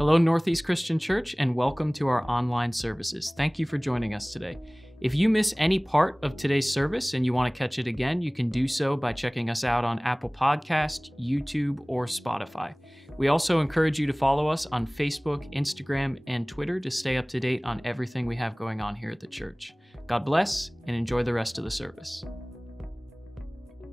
Hello, Northeast Christian Church, and welcome to our online services. Thank you for joining us today. If you miss any part of today's service and you want to catch it again, you can do so by checking us out on Apple Podcast, YouTube, or Spotify. We also encourage you to follow us on Facebook, Instagram, and Twitter to stay up to date on everything we have going on here at the church. God bless and enjoy the rest of the service.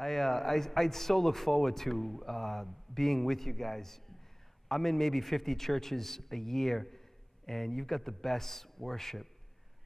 I, uh, I, I so look forward to uh, being with you guys. I'm in maybe 50 churches a year, and you've got the best worship.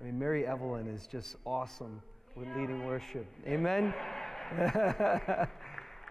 I mean, Mary Evelyn is just awesome with leading worship. Amen?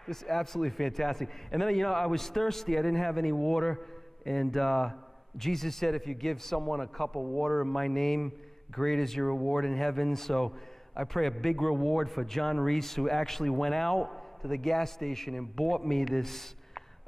just absolutely fantastic. And then, you know, I was thirsty. I didn't have any water. And uh, Jesus said, if you give someone a cup of water in my name, great is your reward in heaven. So I pray a big reward for John Reese, who actually went out to the gas station and bought me this,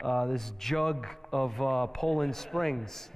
uh, this jug of uh, Poland Springs.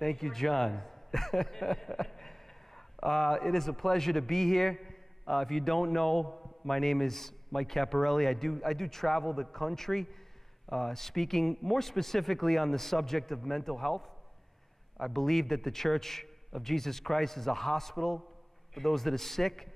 Thank you, John. uh, it is a pleasure to be here. Uh, if you don't know, my name is Mike Caparelli. I do, I do travel the country, uh, speaking more specifically on the subject of mental health. I believe that the Church of Jesus Christ is a hospital for those that are sick.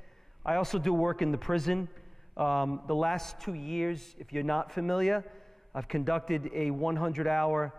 I also do work in the prison. Um, the last two years, if you're not familiar, I've conducted a 100 hour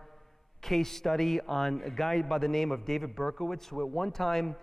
case study on a guy by the name of David Berkowitz, who at one time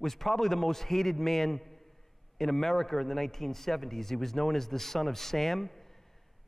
was probably the most hated man in America in the 1970s. He was known as the son of Sam.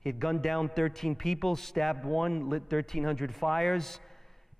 He had gunned down 13 people, stabbed one, lit 1,300 fires,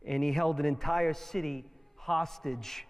and he held an entire city hostage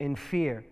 in fear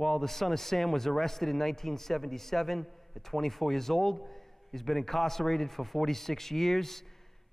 while the son of Sam was arrested in 1977 at 24 years old. He's been incarcerated for 46 years.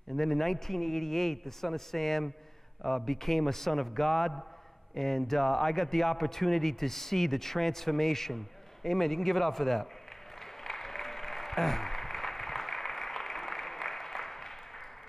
And then in 1988, the son of Sam uh, became a son of God. And uh, I got the opportunity to see the transformation. Amen. You can give it up for that.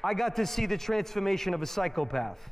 I got to see the transformation of a psychopath.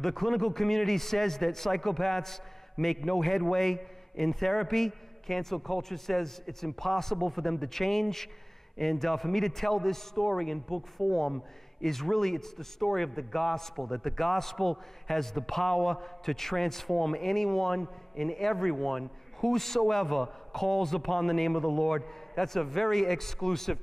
The clinical community says that psychopaths make no headway in therapy. Cancel culture says it's impossible for them to change. And uh, for me to tell this story in book form is really it's the story of the gospel that the gospel has the power to transform anyone and everyone whosoever calls upon the name of the Lord. That's a very exclusive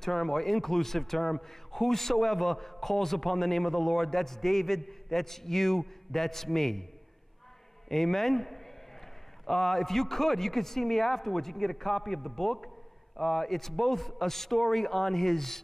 term or inclusive term. Whosoever calls upon the name of the Lord, that's David, that's you, that's me. Amen. Uh, if you could, you could see me afterwards. You can get a copy of the book. Uh, it's both a story on his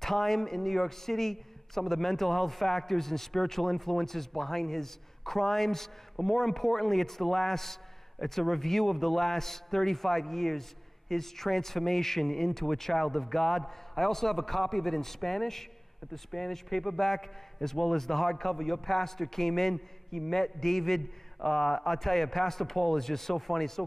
time in New York City, some of the mental health factors and spiritual influences behind his crimes, but more importantly, it's the last, it's a review of the last 35 years, his transformation into a child of God. I also have a copy of it in Spanish at the Spanish paperback, as well as the hardcover. Your pastor came in, he met David uh, I'll tell you, Pastor Paul is just so funny, so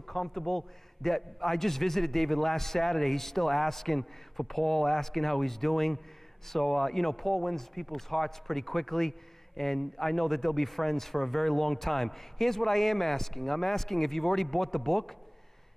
comfortable. That I just visited David last Saturday. He's still asking for Paul, asking how he's doing. So, uh, you know, Paul wins people's hearts pretty quickly, and I know that they'll be friends for a very long time. Here's what I am asking I'm asking if you've already bought the book,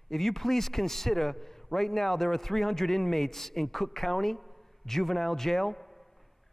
if you please consider right now there are 300 inmates in Cook County juvenile jail.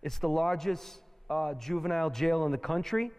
It's the largest uh, juvenile jail in the country.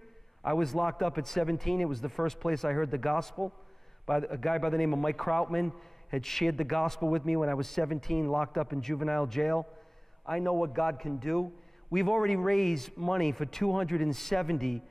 I was locked up at 17. It was the first place I heard the gospel. By a guy by the name of Mike Krautman had shared the gospel with me when I was 17, locked up in juvenile jail. I know what God can do. We've already raised money for 270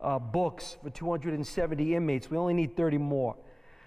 uh, books for 270 inmates. We only need 30 more.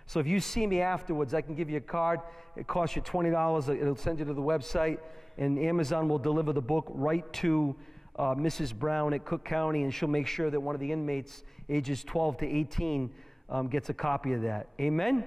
So if you see me afterwards, I can give you a card. It costs you $20. It'll send you to the website, and Amazon will deliver the book right to uh, Mrs. Brown at Cook County, and she'll make sure that one of the inmates, ages 12 to 18, um, gets a copy of that. Amen?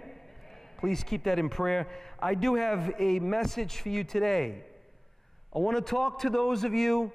Please keep that in prayer. I do have a message for you today. I want to talk to those of you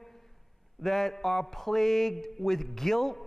that are plagued with guilt.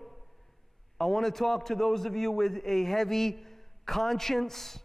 I want to talk to those of you with a heavy conscience.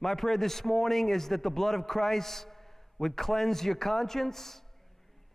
My prayer this morning is that the blood of Christ would cleanse your conscience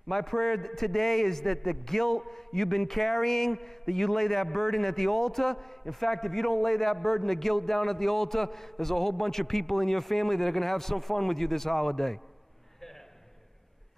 my prayer today is that the guilt you've been carrying, that you lay that burden at the altar. In fact, if you don't lay that burden of guilt down at the altar, there's a whole bunch of people in your family that are going to have some fun with you this holiday.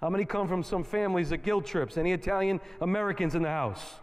How many come from some families that guilt trips? Any Italian Americans in the house?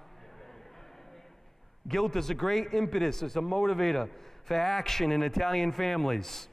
Guilt is a great impetus, it's a motivator for action in Italian families.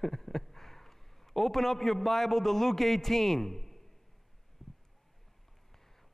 Open up your Bible to Luke 18.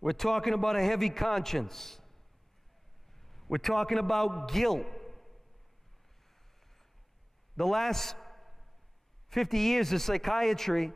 We're talking about a heavy conscience. We're talking about guilt. The last 50 years of psychiatry,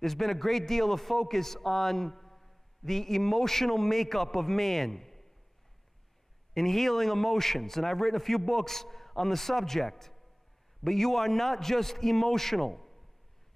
there's been a great deal of focus on the emotional makeup of man and healing emotions. And I've written a few books on the subject. But you are not just emotional,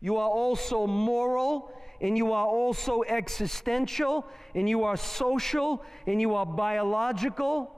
you are also moral, and you are also existential, and you are social, and you are biological.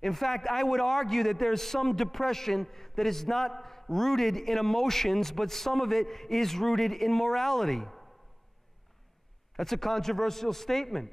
In fact, I would argue that there's some depression that is not rooted in emotions, but some of it is rooted in morality. That's a controversial statement.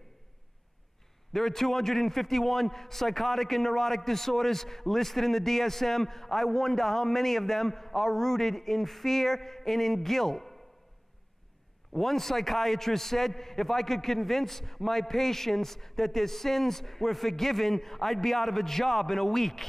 There are 251 psychotic and neurotic disorders listed in the DSM. I wonder how many of them are rooted in fear and in guilt. One psychiatrist said, if I could convince my patients that their sins were forgiven, I'd be out of a job in a week.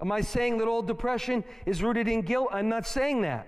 Am I saying that all depression is rooted in guilt? I'm not saying that.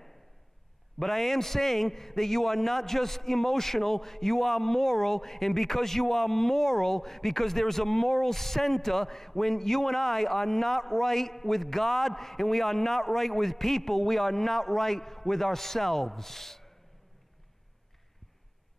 But I am saying that you are not just emotional, you are moral. And because you are moral, because there's a moral center, when you and I are not right with God and we are not right with people, we are not right with ourselves.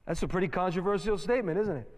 That's a pretty controversial statement, isn't it?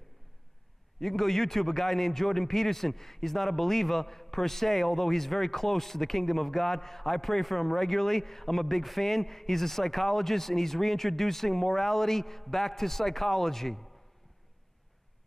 You can go YouTube a guy named Jordan Peterson. He's not a believer per se, although he's very close to the kingdom of God. I pray for him regularly. I'm a big fan. He's a psychologist and he's reintroducing morality back to psychology.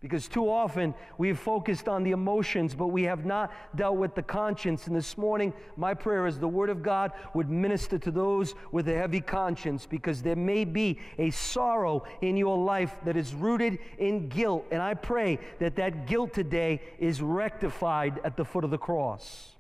Because too often we've focused on the emotions, but we have not dealt with the conscience. And this morning, my prayer is the Word of God would minister to those with a heavy conscience, because there may be a sorrow in your life that is rooted in guilt. And I pray that that guilt today is rectified at the foot of the cross.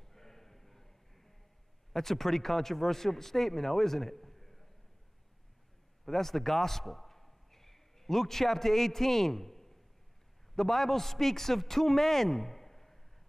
That's a pretty controversial statement now, isn't it? But that's the gospel. Luke chapter 18 the Bible speaks of two men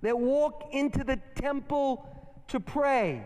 that walk into the temple to pray.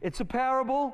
It's a parable.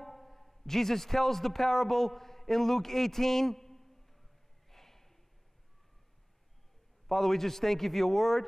Jesus tells the parable in Luke 18. Father, we just thank you for your word.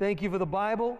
Thank you for the Bible.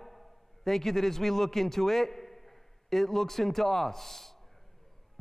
Thank you that as we look into it, it looks into us.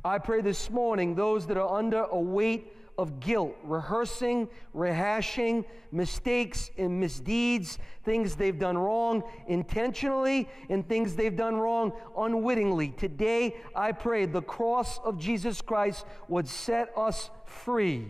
I pray this morning, those that are under a weight of guilt, rehearsing, rehashing mistakes and misdeeds, things they've done wrong intentionally, and things they've done wrong unwittingly. Today, I pray the cross of Jesus Christ would set us free.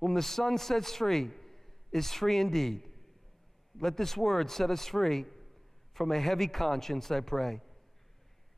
Whom the Son sets free is free indeed. Let this word set us free from a heavy conscience, I pray.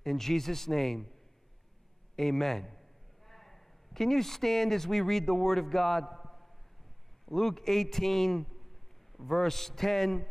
In Jesus' name, amen. Can you stand as we read the Word of God? Luke 18, verse 10.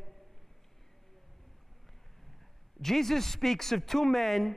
Jesus speaks of two men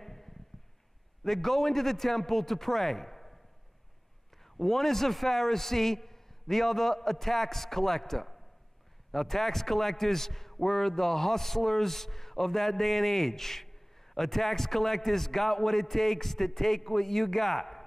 that go into the temple to pray. One is a Pharisee, the other a tax collector. Now, tax collectors were the hustlers of that day and age. A tax collector's got what it takes to take what you got.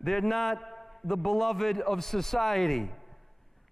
They're not the beloved of society.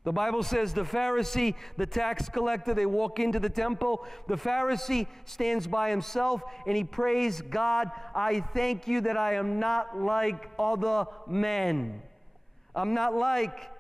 The Bible says the Pharisee, the tax collector, they walk into the temple. The Pharisee stands by himself and he prays, God, I thank you that I am not like other men. I'm not like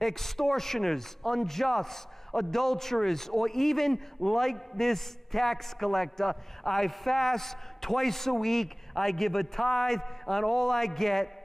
extortioners, unjust, adulterers, or even like this tax collector. I fast twice a week, I give a tithe on all I get.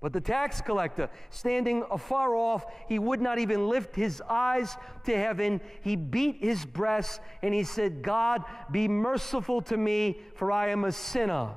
But the tax collector, standing afar off, he would not even lift his eyes to heaven. He beat his breast and he said, God, be merciful to me, for I am a sinner.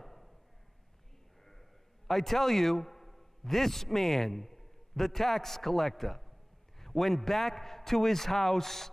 I tell you, this man, the tax collector, went back to his house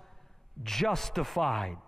justified.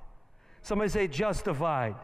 Somebody say, justified.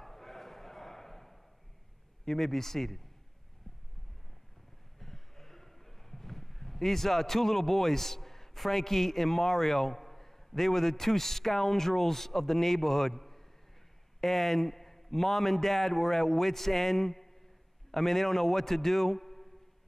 You may be seated. These uh, two little boys, Frankie and Mario, they were the two scoundrels of the neighborhood. And mom and dad were at wits' end. I mean, they don't know what to do.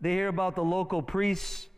They hear about the local priest.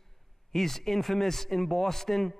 He's infamous in Boston.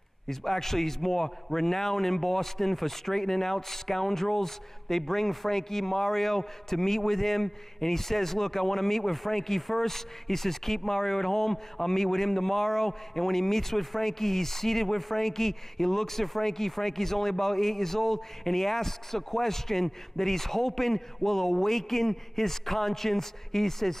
He's actually he's more renowned in Boston for straightening out scoundrels. They bring Frankie Mario to meet with him, and he says, "Look, I want to meet with Frankie first. He says, "Keep Mario at home. I'll meet with him tomorrow." And when he meets with Frankie, he's seated with Frankie. He looks at Frankie. Frankie's only about eight years old, and he asks a question that he's hoping will awaken his conscience. He says,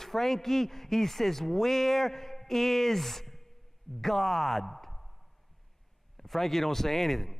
"Frankie," he says, "Where is God?" Frankie don't say anything.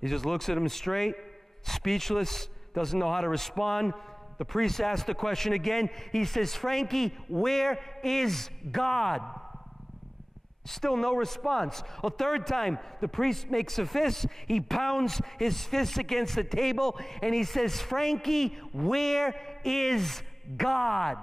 He just looks at him straight, speechless, doesn't know how to respond. The priest asks the question again. He says, Frankie, where is God? Still no response. A third time, the priest makes a fist. He pounds his fist against the table and he says, Frankie, where is God?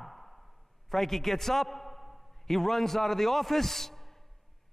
Frankie gets up. He runs out of the office,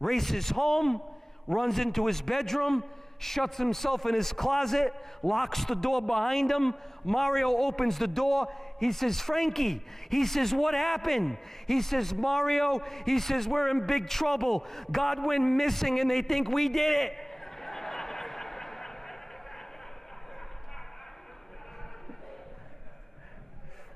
races home, runs into his bedroom, shuts himself in his closet, locks the door behind him. Mario opens the door. He says, Frankie, he says, What happened? He says, Mario, he says, We're in big trouble. God went missing and they think we did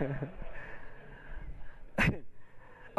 it.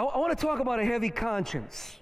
I, I want to talk about a heavy conscience.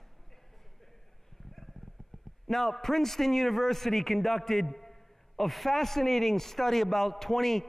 Now, Princeton University conducted a fascinating study about 20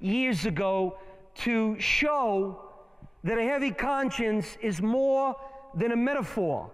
years ago to show that a heavy conscience is more than a metaphor.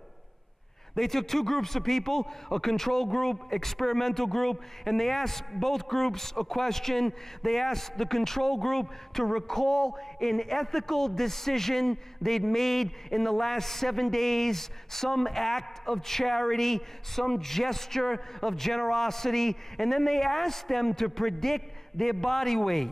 They took two groups of people, a control group, experimental group, and they asked both groups a question. They asked the control group to recall an ethical decision they'd made in the last seven days, some act of charity, some gesture of generosity, and then they asked them to predict their body weight.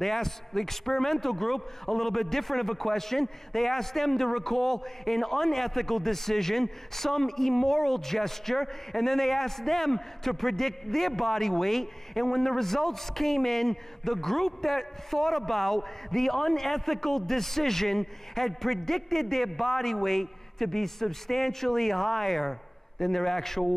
They asked the experimental group a little bit different of a question. They asked them to recall an unethical decision, some immoral gesture, and then they asked them to predict their body weight. And when the results came in, the group that thought about the unethical decision had predicted their body weight to be substantially higher than their actual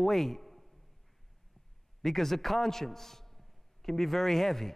weight. Because the conscience can be very heavy.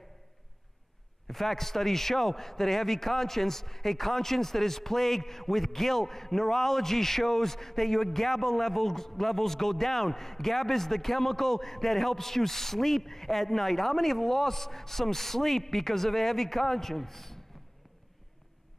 In fact, studies show that a heavy conscience, a conscience that is plagued with guilt, neurology shows that your GABA levels, levels go down. GABA is the chemical that helps you sleep at night. How many have lost some sleep because of a heavy conscience?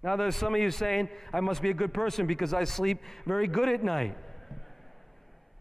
Now, there's some of you saying, I must be a good person because I sleep very good at night.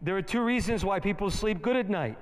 There are two reasons why people sleep good at night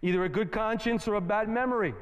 either a good conscience or a bad memory.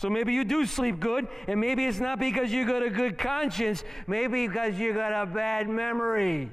So maybe you do sleep good, and maybe it's not because you got a good conscience, maybe because you got a bad memory.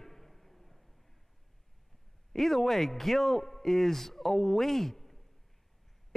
Either way, guilt is a weight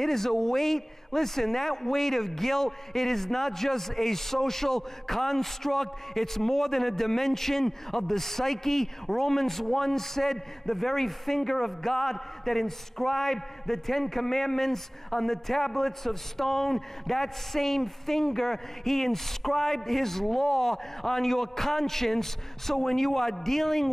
it is a weight. Listen, that weight of guilt, it is not just a social construct, it's more than a dimension of the psyche. Romans 1 said the very finger of God that inscribed the Ten Commandments on the tablets of stone, that same finger, he inscribed his law on your conscience. So when you are dealing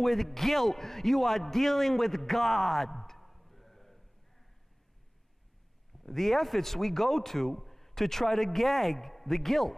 with guilt, you are dealing with God the efforts we go to to try to gag the guilt.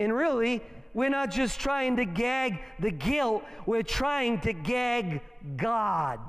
And really, we're not just trying to gag the guilt, we're trying to gag God.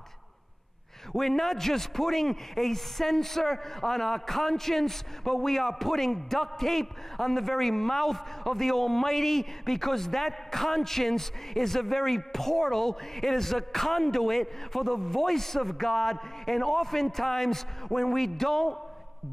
We're not just putting a censor on our conscience, but we are putting duct tape on the very mouth of the Almighty because that conscience is a very portal. It is a conduit for the voice of God. And oftentimes, when we don't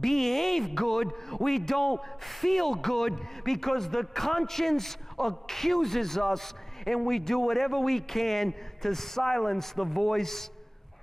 behave good, we don't feel good because the conscience accuses us and we do whatever we can to silence the voice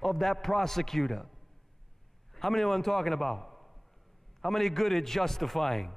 of that prosecutor. How many know what I'm talking about? How many good at justifying?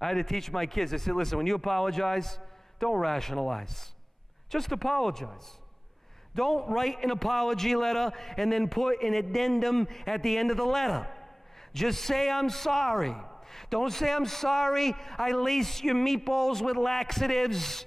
I had to teach my kids. I said, listen, when you apologize, don't rationalize. Just apologize. Don't write an apology letter and then put an addendum at the end of the letter. Just say, I'm sorry. Don't say, I'm sorry, I lace your meatballs with laxatives,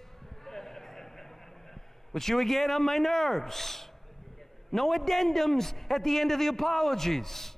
which you get on my nerves. No addendums at the end of the apologies.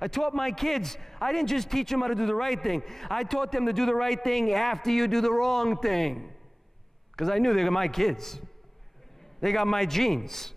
I taught my kids, I didn't just teach them how to do the right thing, I taught them to do the right thing after you do the wrong thing. Because I knew they were my kids, they got my genes.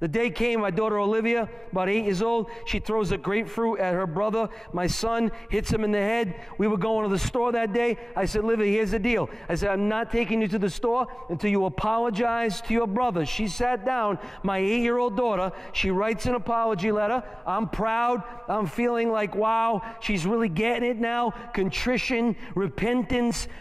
The day came, my daughter Olivia, about eight years old, she throws a grapefruit at her brother. My son hits him in the head. We were going to the store that day. I said, Olivia, here's the deal. I said, I'm not taking you to the store until you apologize to your brother. She sat down, my eight year old daughter. She writes an apology letter. I'm proud. I'm feeling like, wow, she's really getting it now. Contrition, repentance,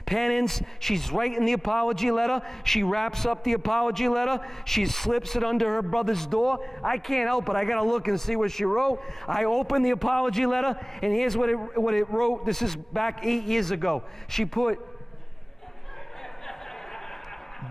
penance. She's writing the apology letter. She wraps up the apology letter. She slips it under her brother's door. I can't help it. I got to look and see what she wrote. I opened the apology letter, and here's what it, what it wrote. This is back eight years ago. She put,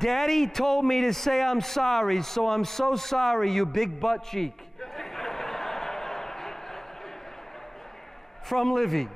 Daddy told me to say I'm sorry, so I'm so sorry, you big butt cheek. From Livy.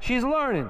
She's learning.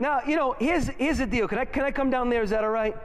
Now, you know, here's, here's the deal. Can I, can I come down there? Is that all right?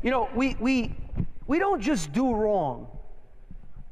You know, we, we, we don't just do wrong,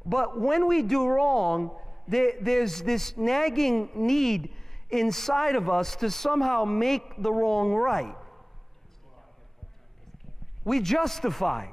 but when we do wrong, there, there's this nagging need inside of us to somehow make the wrong right. We justify.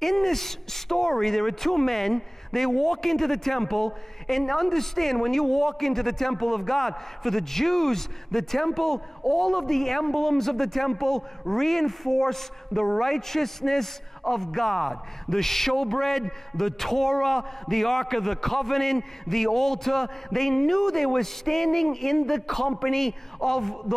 In this story, there are two men they walk into the temple and understand when you walk into the temple of God, for the Jews, the temple, all of the emblems of the temple reinforce the righteousness of God. The showbread, the Torah, the Ark of the Covenant, the altar. They knew they were standing in the company of the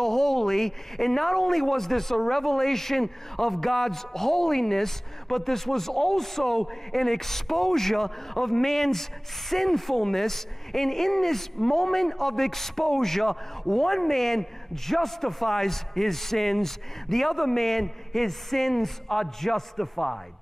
holy. And not only was this a revelation of God's holiness, but this was also an exposure of man's sinfulness. And in this moment of exposure, one man justifies his sins, the other man, his sins are justified.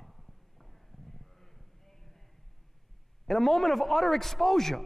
In a moment of utter exposure,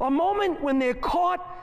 a moment when they're caught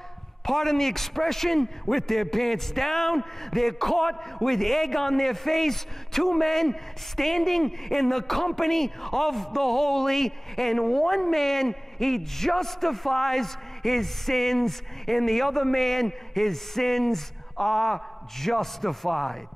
pardon the expression, with their pants down. They're caught with egg on their face. Two men standing in the company of the holy, and one man, he justifies his sins, and the other man, his sins are justified.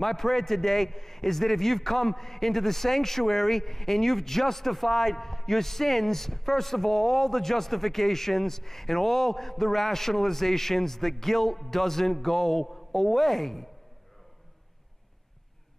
My prayer today is that if you've come into the sanctuary and you've justified your sins, first of all, all the justifications and all the rationalizations, the guilt doesn't go away.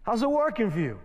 How's it working for you?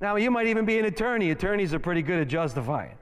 Now, you might even be an attorney. Attorneys are pretty good at justifying.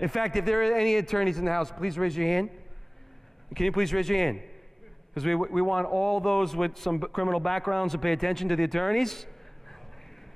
In fact, if there are any attorneys in the house, please raise your hand. Can you please raise your hand? Because we, we want all those with some criminal backgrounds to pay attention to the attorneys.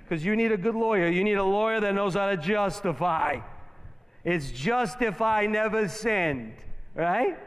Because you need a good lawyer. You need a lawyer that knows how to justify. It's justify, never sinned, right?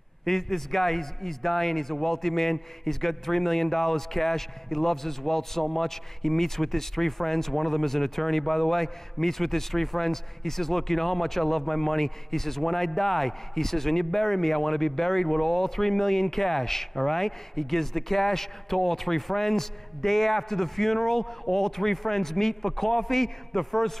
This guy, he's, he's dying. He's a wealthy man. He's got $3 million cash. He loves his wealth so much. He meets with his three friends. One of them is an attorney, by the way. Meets with his three friends. He says, Look, you know how much I love my money. He says, When I die, he says, When you bury me, I want to be buried with all 3 million cash. All right? He gives the cash to all three friends. Day after the funeral, all three friends meet for coffee. The first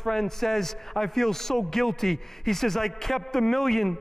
friend says, I feel so guilty. He says, I kept the million.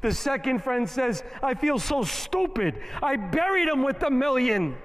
The second friend says, I feel so stupid. I buried him with the million.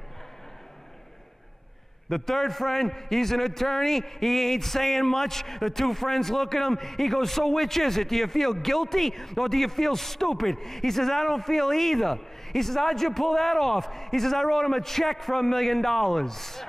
The third friend, he's an attorney. He ain't saying much. The two friends look at him. He goes, So which is it? Do you feel guilty or do you feel stupid? He says, I don't feel either. He says, How'd you pull that off? He says, I wrote him a check for a million dollars.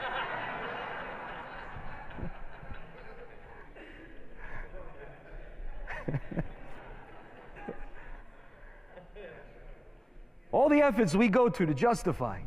All the efforts we go to to justify.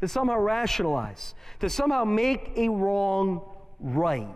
to somehow rationalize, to somehow make a wrong right.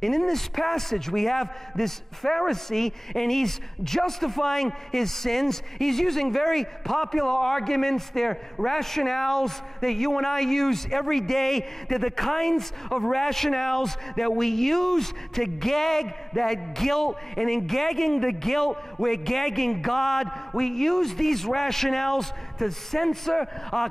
And in this passage, we have this Pharisee, and he's justifying his sins. He's using very popular arguments. They're rationales that you and I use every day. They're the kinds of rationales that we use to gag that guilt. And in gagging the guilt, we're gagging God. We use these rationales to censor our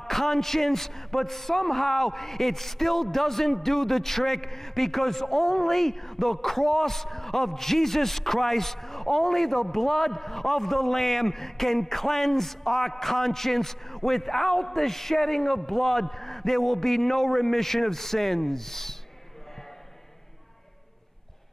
conscience, but somehow it still doesn't do the trick because only the cross of Jesus Christ, only the blood of the Lamb can cleanse our conscience. Without the shedding of blood, there will be no remission of sins.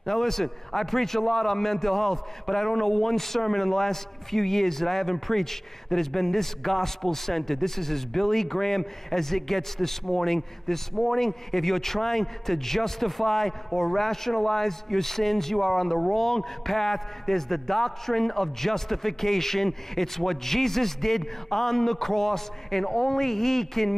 Now, listen, I preach a lot on mental health, but I don't know one sermon in the last few years that I haven't preached that has been this gospel centered. This is as Billy Graham as it gets this morning. This morning, if you're trying to justify or rationalize your sins, you are on the wrong path. There's the doctrine of justification, it's what Jesus did on the cross, and only He can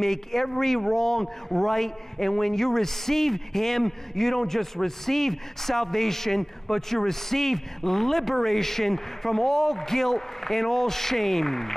make every wrong right. And when you receive Him, you don't just receive salvation salvation, but you receive liberation from all guilt and all shame.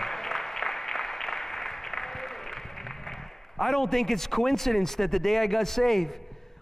I don't think it's coincidence that the day I got saved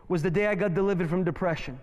was the day I got delivered from depression.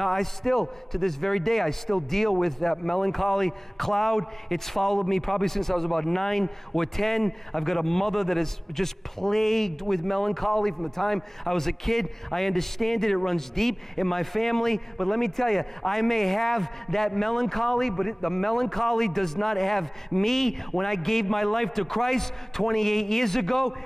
Now, I still, to this very day, I still deal with that melancholy cloud. It's followed me probably since I was about nine or 10. I've got a mother that is just plagued with melancholy from the time I was a kid. I understand it, it runs deep in my family. But let me tell you, I may have that melancholy, but it, the melancholy does not have me. When I gave my life to Christ 28 years ago,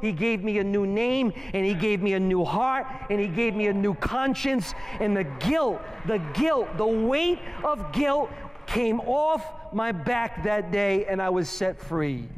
He gave me a new name, and He gave me a new heart, and He gave me a new conscience, and the guilt the guilt, the weight of guilt came off my back that day and I was set free.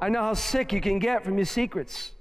I know how sick you can get from your secrets.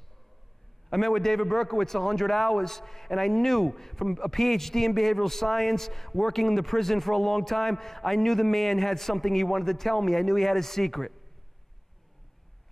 I met with David Berkowitz 100 hours, and I knew from a PhD in behavioral science, working in the prison for a long time, I knew the man had something he wanted to tell me. I knew he had a secret.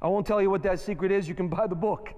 I won't tell you what that secret is, you can buy the book.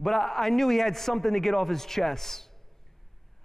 But I, I knew he had something to get off his chest.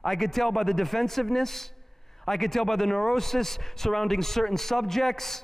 I could tell by the defensiveness, I could tell by the neurosis surrounding certain subjects.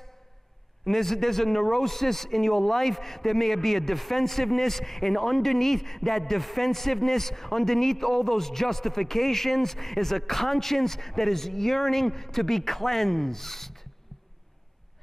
And there's, there's a neurosis in your life. There may be a defensiveness. And underneath that defensiveness, underneath all those justifications, is a conscience that is yearning to be cleansed.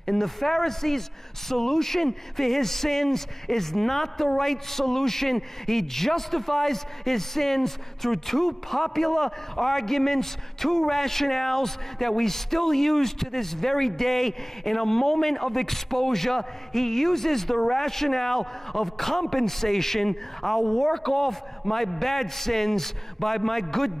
And the Pharisee's solution for his sins is not the right solution. He justifies his sins through two popular arguments, two rationales that we still use to this very day. In a moment of exposure, he uses the rationale of compensation. I'll work off my bad sins by my good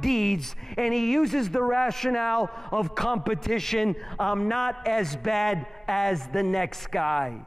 deeds. And he uses the rationale of competition. I'm not as bad as the next guy.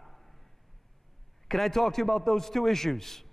Can I talk to you about those two issues?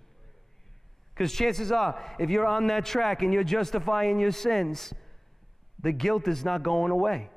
Because chances are, if you're on that track and you're justifying your sins, the guilt is not going away.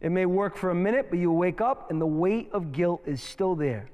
It may work for a minute, but you wake up and the weight of guilt is still there.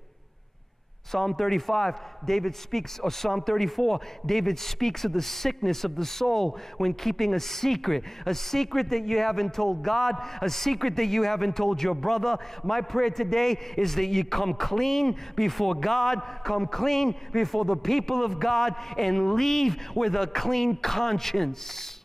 Psalm 35, David speaks, or Psalm 34, David speaks of the sickness of the soul when keeping a secret. A secret that you haven't told God, a secret that you haven't told your brother. My prayer today is that you come clean before God, come clean before the people of God, and leave with a clean conscience.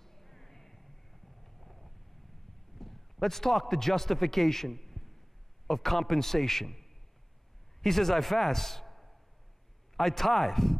Let's talk the justification of compensation. He says, I fast. I tithe.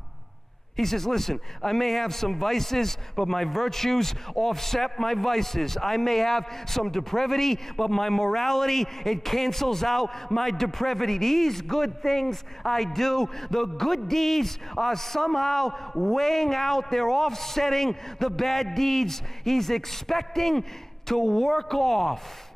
He says, Listen, I may have some vices, but my virtues offset my vices. I may have some depravity, but my morality, it cancels out my depravity. These good things I do, the good deeds are somehow weighing out, they're offsetting the bad deeds. He's expecting to work off.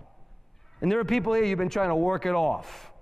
And there are people here, you've been trying to work it off.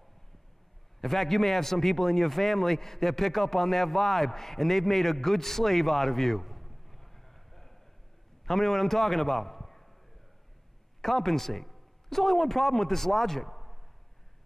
In fact, you may have some people in your family that pick up on that vibe and they've made a good slave out of you. How many know what I'm talking about? Compensate. There's only one problem with this logic.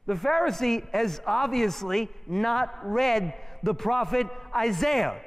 The Pharisee has obviously not read the prophet Isaiah.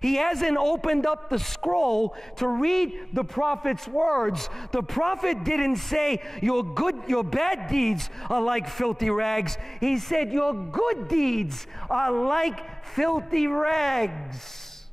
He hasn't opened up the scroll to read the prophet's words. The prophet didn't say your good your bad deeds are like filthy rags. He said your good deeds are like filthy rags.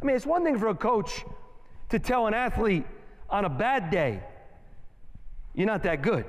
I mean, it's one thing for a coach to tell an athlete on a bad day, you're not that good.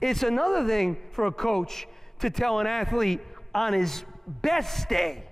It's another thing for a coach to tell an athlete on his best day,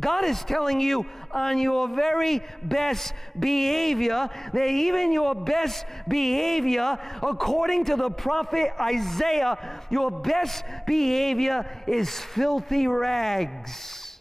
God is telling you on your very best behavior that even your best behavior, according to the prophet Isaiah, your best behavior is filthy rags.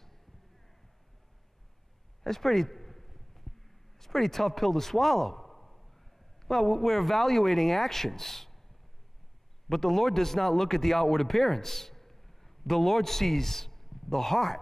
That's pretty, that's pretty tough pill to swallow. Well, we're evaluating actions, but the Lord does not look at the outward appearance. The Lord sees the heart.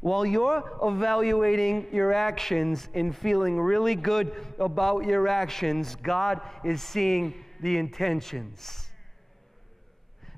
While you're evaluating your actions and feeling really good about your actions, God is seeing the intentions.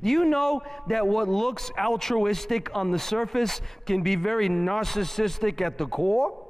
Do you know that what looks altruistic on the surface can be very narcissistic at the core?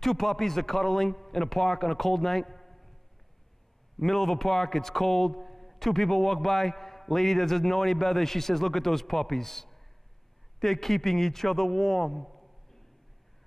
Two puppies are cuddling in a park on a cold night. Middle of a park, it's cold. Two people walk by. Lady doesn't know any better. She says, Look at those puppies. They're keeping each other warm.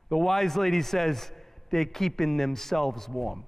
The wise lady says, they're keeping themselves warm.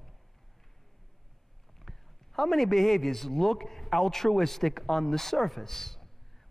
How many behaviors look altruistic on the surface,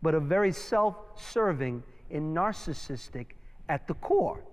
but are very self serving and narcissistic at the core?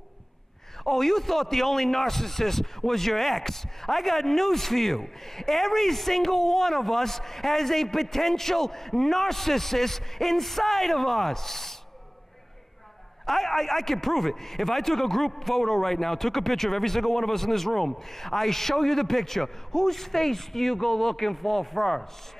Oh, you thought the only narcissist was your ex. I got news for you. Every single one of us has a potential narcissist inside of us. I, I, I, can prove it. If I took a group photo right now, took a picture of every single one of us in this room, I show you the picture. Whose face do you go looking for first?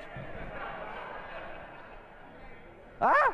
huh?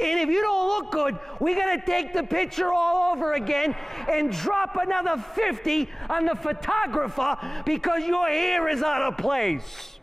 And if you don't look good, we're going to take the picture all over again and drop another 50 on the photographer because your hair is out of place.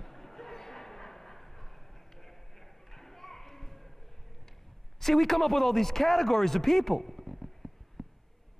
See, we come up with all these categories of people.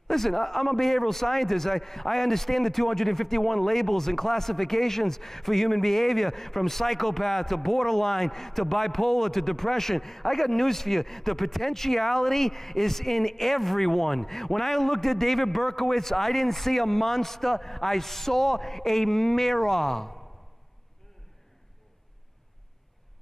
Listen, I'm a behavioral scientist. I, I understand the 251 labels and classifications for human behavior from psychopath to borderline to bipolar to depression. I got news for you. The potentiality is in everyone. When I looked at David Berkowitz, I didn't see a monster, I saw a mirror.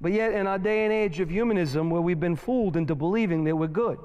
But yet, in our day and age of humanism, where we've been fooled into believing that we're good,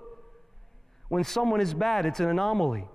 when someone is bad, it's an anomaly.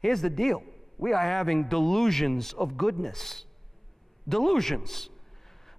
Here's the deal. We are having delusions of goodness, delusions,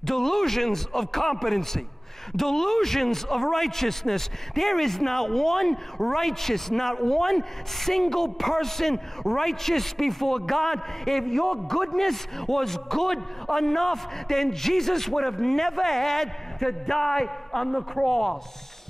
delusions of competency delusions of righteousness. There is not one righteous, not one single person righteous before God. If your goodness was good enough, then Jesus would have never had to die on the cross.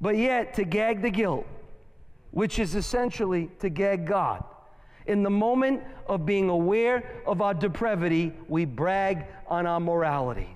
But yet, to gag the guilt, which is essentially to gag God. In the moment of being aware of our depravity, we brag on our morality.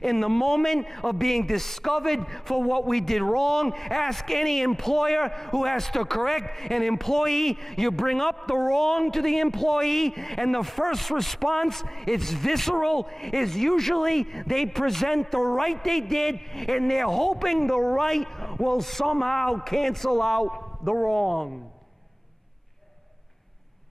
In the moment of being discovered for what we did wrong, ask any employer who has to correct an employee. You bring up the wrong to the employee, and the first response, it's visceral, is usually they present the right they did, and they're hoping the right will somehow cancel out the wrong.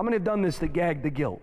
How many have done this to gag the guilt?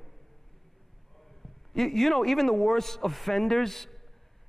You, you know, even the worst offenders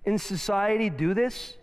in society do this.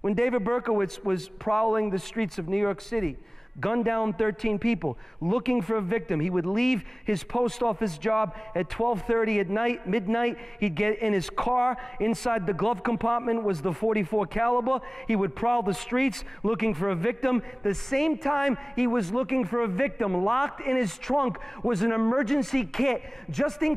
When David Berkowitz was prowling the streets of New York City, gunned down 13 people looking for a victim. He would leave his post office job at 12:30 at night, midnight. He'd get in his car. Inside the glove compartment was the 44 caliber. He would prowl the streets looking for a victim. The same time he was looking for a victim, locked in his trunk was an emergency kit just in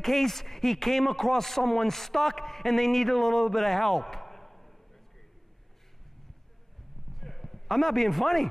case he came across someone stuck and they needed a little bit of help. I'm not being funny.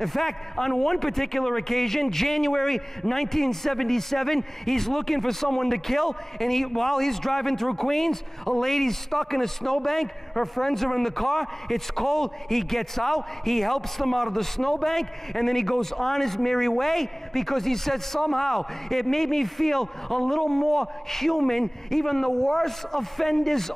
In fact, on one particular occasion, January 1977, he's looking for someone to kill, and he, while he's driving through Queens, a lady's stuck in a snowbank. Her friends are in the car. It's cold. He gets out. He helps them out of the snowbank, and then he goes on his merry way because he said somehow it made me feel a little more human. Even the worst offenders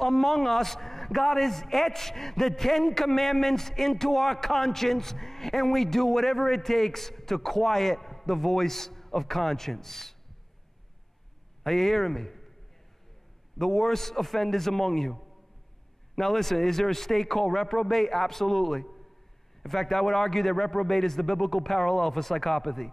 among us God has etched the Ten Commandments into our conscience, and we do whatever it takes to quiet the voice of conscience. Are you hearing me? The worst offenders among you. Now, listen, is there a state called reprobate? Absolutely. In fact, I would argue that reprobate is the biblical parallel for psychopathy.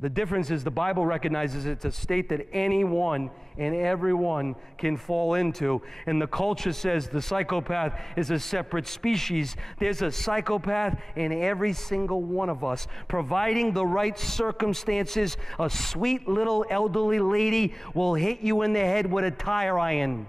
The difference is the Bible recognizes it's a state that anyone and everyone can fall into. And the culture says the psychopath is a separate species. There's a psychopath in every single one of us. Providing the right circumstances, a sweet little elderly lady will hit you in the head with a tire iron.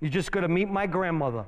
You just got to meet my grandmother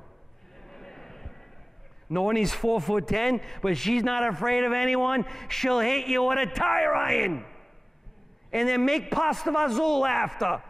knowing he's four foot ten, but she's not afraid of anyone, she'll hit you with a tire iron and then make pasta vazul after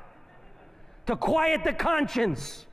to quiet the conscience.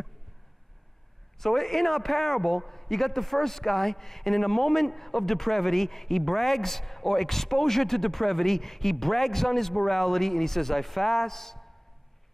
so in our parable, you got the first guy, and in a moment of depravity, he brags, or exposure to depravity, he brags on his morality and he says, I fast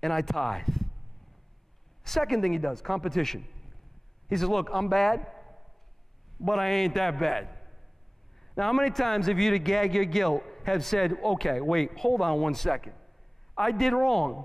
and I tithe. Second thing he does, competition. He says, Look, I'm bad, but I ain't that bad. Now, how many times have you, to gag your guilt, have said, Okay, wait, hold on one second. I did wrong,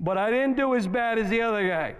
but I didn't do as bad as the other guy.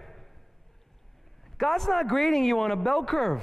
God's not grading you on a bell curve.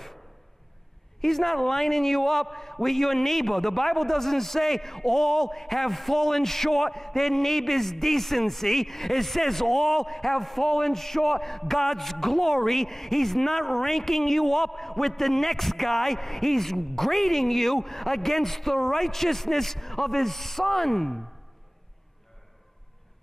He's not lining you up with your neighbor. The Bible doesn't say all have fallen short their neighbor's decency. It says all have fallen short God's glory. He's not ranking you up with the next guy. He's grading you against the righteousness of his son.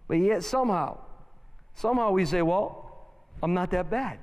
But yet somehow, somehow we say, well, I'm not that bad.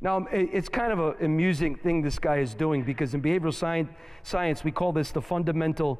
Now, it's kind of an amusing thing this guy is doing because in behavioral science, science, we call this the fundamental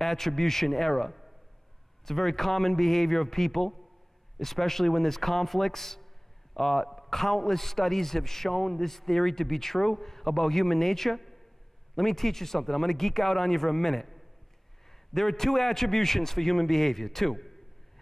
attribution error. It's a very common behavior of people, especially when there's conflicts. Uh, countless studies have shown this theory to be true about human nature. Let me teach you something. I'm going to geek out on you for a minute. There are two attributions for human behavior. Two.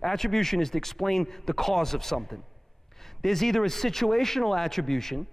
Attribution is to explain the cause of something. There's either a situational attribution,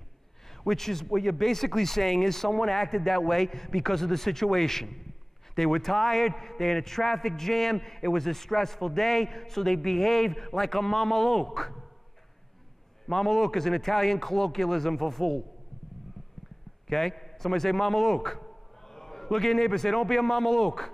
which is what you're basically saying is someone acted that way because of the situation. They were tired, they had a traffic jam, it was a stressful day, so they behaved like a mamaluke. Mamaluke is an Italian colloquialism for fool. Okay? Somebody say mamaluke. Look at your neighbor, say, don't be a mamaluke.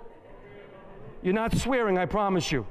You're not swearing, I promise you.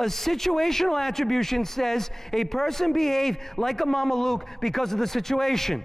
A situational attribution says a person behaved like a Mameluke because of the situation.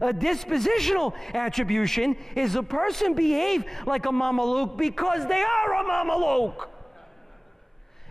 A dispositional attribution is a person behave like a Mameluke because they are a Mameluke.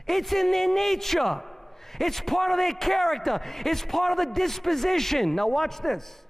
It's in their nature. It's part of their character. It's part of the disposition. Now watch this.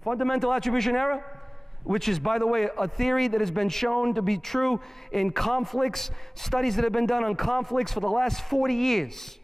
Fundamental attribution error which is, by the way, a theory that has been shown to be true in conflicts, studies that have been done on conflicts for the last 40 years.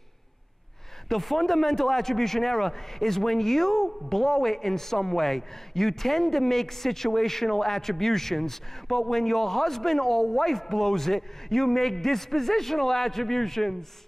The fundamental attribution error is when you blow it in some way, you tend to make situational attributions, but when your husband or wife blows it, you make dispositional attributions.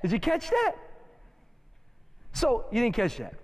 Did you catch that? So, you didn't catch that.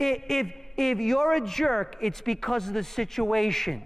If, if you're a jerk, it's because of the situation.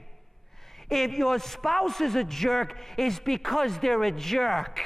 If your spouse is a jerk, it's because they're a jerk.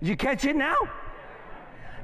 You catch it now?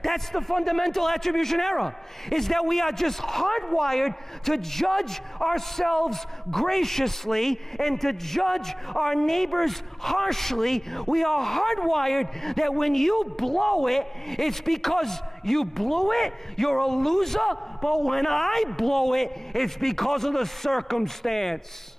That's the fundamental attribution error, is that we are just hardwired to judge ourselves graciously and to judge our neighbors harshly. We are hardwired that when you blow it, it's because you blew it, you're a loser, but when I blow it, it's because of the circumstance.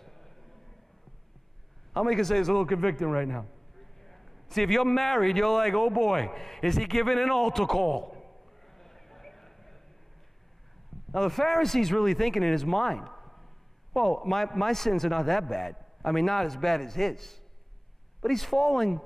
How many can say it's a little convicting right now? See, if you're married, you're like, oh boy, is he giving an altar call? Now, the Pharisee's really thinking in his mind, well, my, my sins are not that bad. I mean, not as bad as his. But he's falling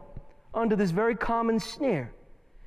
under this very common snare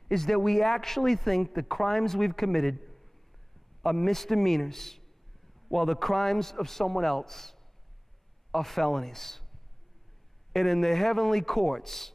is that we actually think the crimes we've committed are misdemeanors, while the crimes of someone else are felonies. And in the heavenly courts,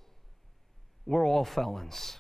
we're all felons.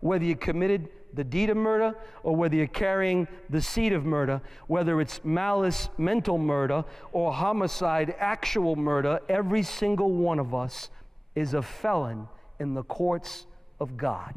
Whether you committed the deed of murder or whether you're carrying the seed of murder, whether it's malice, mental murder, or homicide, actual murder, every single one of us is a felon in the courts of God.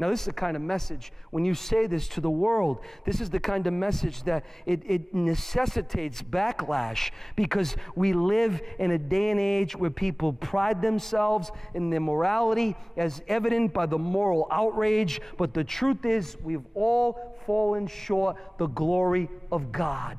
Now, this is the kind of message, when you say this to the world, this is the kind of message that it, it, necessitates backlash because we live in a day and age where people pride themselves in their morality as evident by the moral outrage. But the truth is, we've all fallen short the glory of God.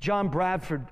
John Bradford,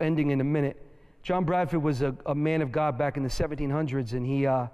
ending in a minute. John Bradford was a, a, man of God back in the 1700s, and he. Uh,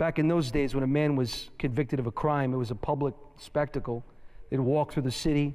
Back in those days, when a man was convicted of a crime, it was a public spectacle. They'd walk through the city,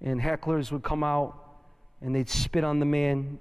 and hecklers would come out and they'd spit on the man.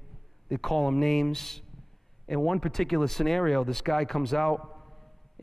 They'd call him names. In one particular scenario, this guy comes out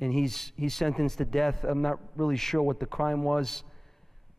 and he's, he's sentenced to death. I'm not really sure what the crime was,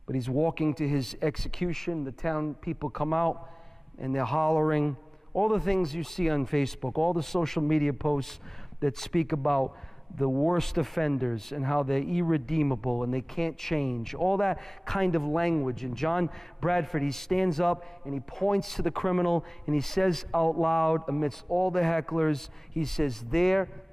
but he's walking to his execution. The town people come out and they're hollering. All the things you see on Facebook, all the social media posts that speak about the worst offenders and how they're irredeemable and they can't change. All that kind of language. And John Bradford, he stands up and he points to the criminal and he says out loud amidst all the hecklers, he says, There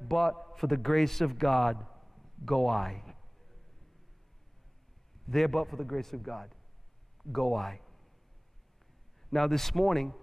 but for the grace of God go I. There but for the grace of God go I. Now, this morning,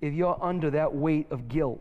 if you're under that weight of guilt,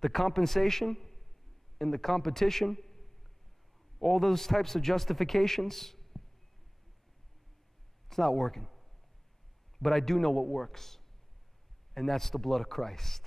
the compensation, in the competition, all those types of justifications, it's not working. But I do know what works, and that's the blood of Christ.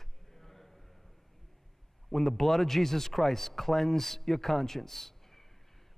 When the blood of Jesus Christ cleanses your conscience,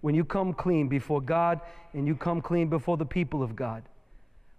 when you come clean before God and you come clean before the people of God,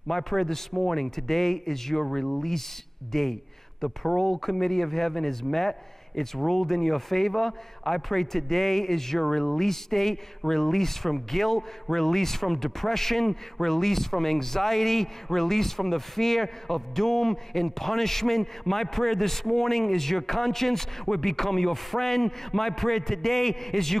my prayer this morning, today is your release date. The parole committee of heaven is met it's ruled in your favor. I pray today is your release date, release from guilt, release from depression, release from anxiety, release from the fear of doom and punishment. My prayer this morning is your conscience would become your friend. My prayer today is you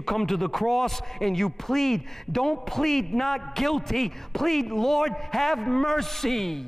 come to the cross and you plead. Don't plead not guilty, plead, Lord, have mercy.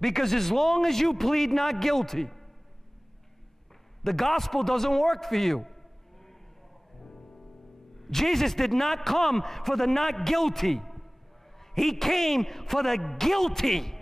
Because as long as you plead not guilty, the gospel doesn't work for you. Jesus did not come for the not guilty, He came for the guilty.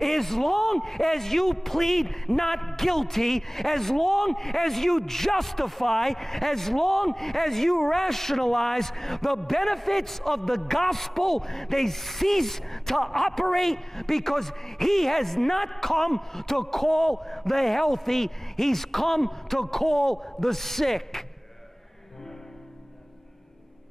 As long as you plead not guilty, as long as you justify, as long as you rationalize the benefits of the gospel, they cease to operate because he has not come to call the healthy, he's come to call the sick.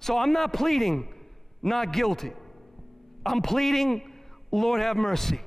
So I'm not pleading not guilty. I'm pleading Lord have mercy.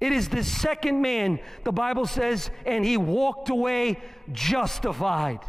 It is the second man, the Bible says, and he walked away justified.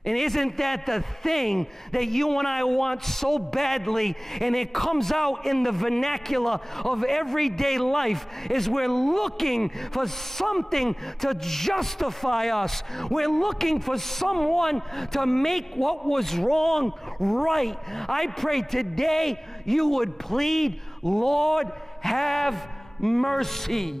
And isn't that the thing that you and I want so badly? And it comes out in the vernacular of everyday life is we're looking for something to justify us. We're looking for someone to make what was wrong right. I pray today you would plead, Lord, have mercy.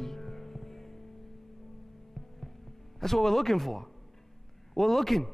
That's what we're looking for. We're looking.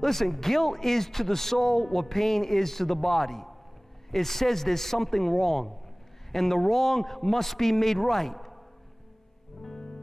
Listen, guilt is to the soul what pain is to the body. It says there's something wrong, and the wrong must be made right.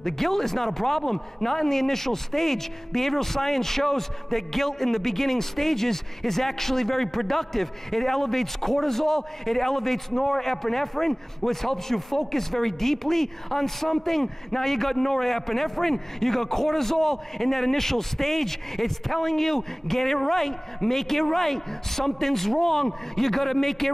The guilt is not a problem, not in the initial stage. Behavioral science shows that guilt in the beginning stages is actually very productive. It elevates cortisol, it elevates norepinephrine, which helps you focus very deeply on something. Now you got norepinephrine, you got cortisol in that initial stage. It's telling you, get it right, make it right. Something's wrong, you got to make it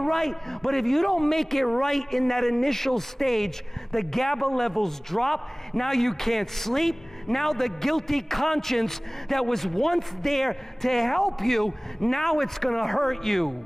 right. But if you don't make it right in that initial stage, the GABA levels drop. Now you can't sleep. Now the guilty conscience that was once there to help you, now it's going to hurt you.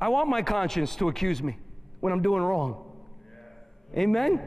I want my conscience to accuse me when I'm doing wrong. Amen?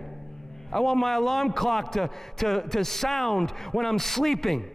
I want my alarm clock to, to, to sound when I'm sleeping.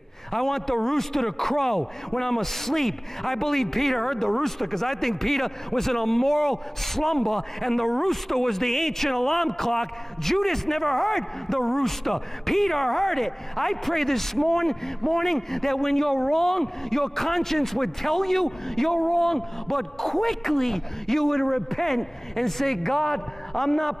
I want the rooster to crow when I'm asleep. I believe Peter heard the rooster because I think Peter was in a moral slumber and the rooster was the ancient alarm clock. Judas never heard the rooster. Peter heard it. I pray this morning, morning that when you're wrong, your conscience would tell you you're wrong, but quickly you would repent and say, God, I'm not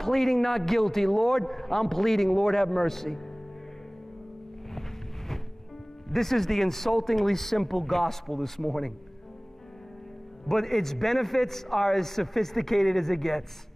pleading not guilty. Lord, I'm pleading, Lord, have mercy. This is the insultingly simple gospel this morning. But its benefits are as sophisticated as it gets.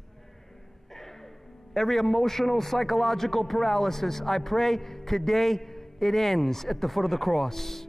Every emotional, psychological paralysis, I pray today it ends at the foot of the cross.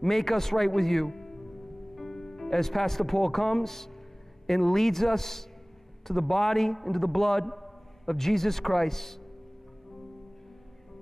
Make us right with you. As Pastor Paul comes and leads us to the body and to the blood of Jesus Christ.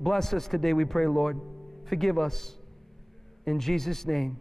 Bless us today, we pray, Lord. Forgive us. In Jesus' name,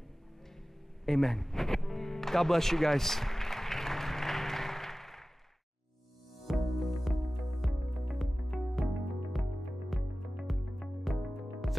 amen. God bless you guys.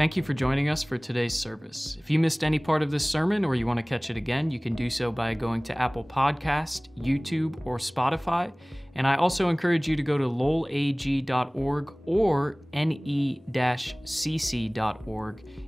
Thank you for joining us for today's service. If you missed any part of this sermon or you want to catch it again, you can do so by going to Apple Podcast, YouTube, or Spotify. And I also encourage you to go to lolag.org or ne-cc.org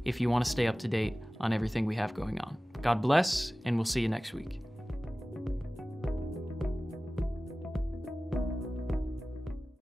if you want to stay up to date on everything we have going on. God bless, and we'll see you next week.